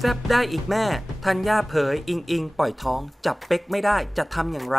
แซบได้อีกแม่ ธัญญาเผยอิงอิงปล่อยท้อง จับเป็กไม่ได้จะทำอย่างไร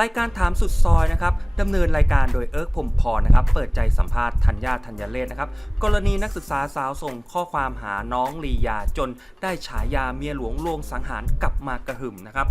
รายการถามสุดซอยนะครับดำเนินรายการโดยเอิร์กพรมพรนะครับ เปิดใจสัมภาษณ์ธัญญาธัญเลศนะครับ กรณีนักศึกษาสาวส่งข้อความหาน้องลียาจนได้ฉายาเมียหลวงลวงสังหารกลับมากระหึ่มนะครับ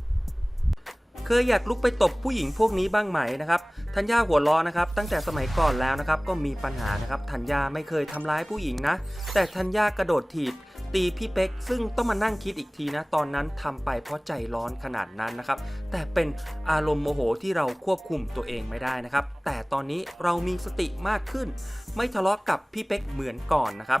ยอยากลุกไปตบผู้หญิงพวกนี้บ้างไหมนะครับธัญญาหัวล้อนะครับตั้งแต่สมัยก่อนแล้วนะครับก็มีปัญหานะครับธัญญาไม่เคยทำร้ายผู้หญิงนะ แต่ธัญญากระโดดถีบตีพี่เป๊กซึ่งต้องมานั่งคิดอีกทีนะ ตอนนั้นทำไปเพราะใจร้อนขนาดนั้นนะครับ แต่เป็นอารมณ์โมโหที่เราควบคุมตัวเองไม่ได้นะครับ แต่ตอนนี้เรามีสติมากขึ้น ไม่ทะเลาะกับพี่เป๊กเหมือนก่อนนะครับ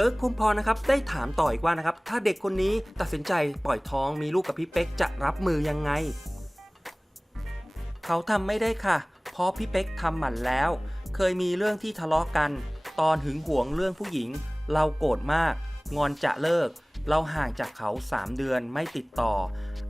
อิร์กภูมิพรนะครับได้ถามต่ออีกว่านะครับถ้าเด็กคนนี้ตัดสินใจปล่อยท้องมีลูกกับพี่เป๊กจะรับมือยังไง เขาทำไม่ได้ค่ะ เพราะพี่เป๊กทำหมันแล้ว เคยมีเรื่องที่ทะเลาะกัน ตอนหึงหวงเรื่องผู้หญิง เราโกรธมาก งอนจะเลิก เราห่างจากเขา 3 เดือนไม่ติดต่อ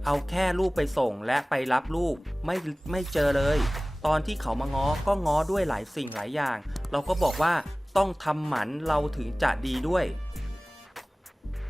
เอาแค่ลูกไปส่งและไปรับลูกไม่ไม่เจอเลย ตอนที่เขามาง้อก็ง้อด้วยหลายสิ่งหลายอย่าง เราก็บอกว่า ต้องทำหมันเราถึงจะดีด้วย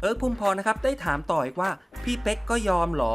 เอิร์กภูมิพรนะครับได้ถามต่ออีกว่าพี่เป๊กก็ยอมเหรอ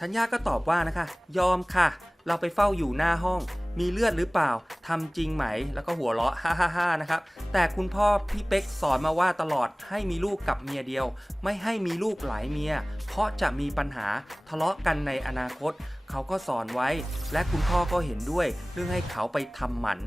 ธัญญาก็ตอบว่านะคะ ยอมค่ะ เราไปเฝ้าอยู่หน้าห้อง มีเลือดหรือเปล่าทำจริงไหม แล้วก็หัวเราะฮ่าฮ่าฮ่านะครับ แต่คุณพ่อพี่เป๊กสอนมาว่าตลอดให้มีลูกกับเมียเดียว ไม่ให้มีลูกหลายเมีย เพราะจะมีปัญหาทะเลาะกันในอนาคต เขาก็สอนไว้ และคุณพ่อก็เห็นด้วยเรื่องให้เขาไปทำหมัน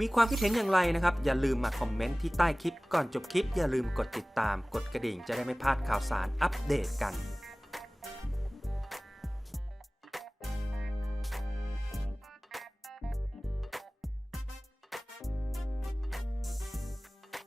มีความคิดเห็นอย่างไรนะครับ อย่าลืมมาคอมเมนต์ที่ใต้คลิป ก่อนจบคลิป อย่าลืมกดติดตาม กดกระดิ่งจะได้ไม่พลาดข่าวสารอัปเดตกัน